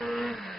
Uhum.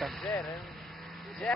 Tá. Yeah.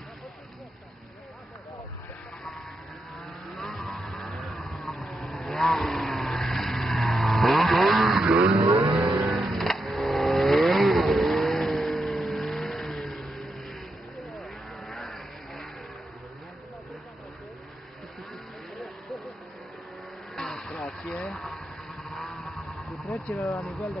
sueldo.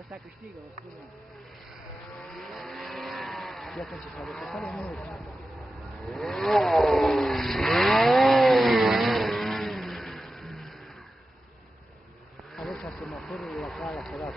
Está Ya se me ocurre la cara, será.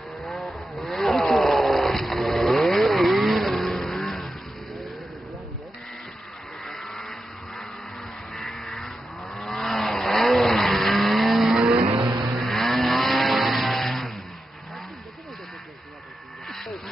Aveți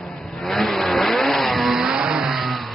ca semaforul la calea sărată.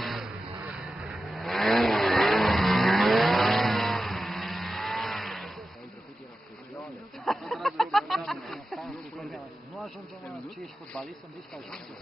Nu ajungem la ce ești fotbalist, să-mi zici că ajunge.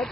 Păi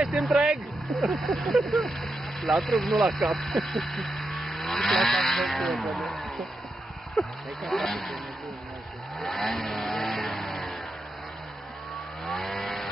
ești întreg! La trup, nu la cap. La cap făcut, că nu. Hai că face Dumnezeu, nu știu.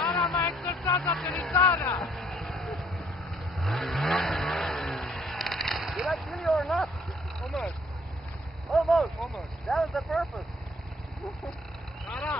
Ara mai încălțat aterizarea! Did I kill you or not? Almost. Almost. Almost. That was the purpose. Ara,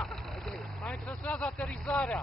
mai încălțat aterizarea!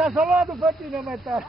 está solo tu patina, mas tá.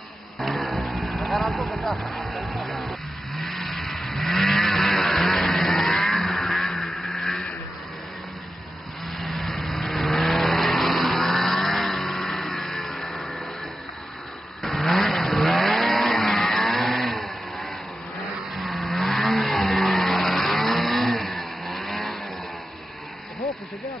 se queda.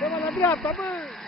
¡Toma la pues!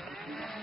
Thank you.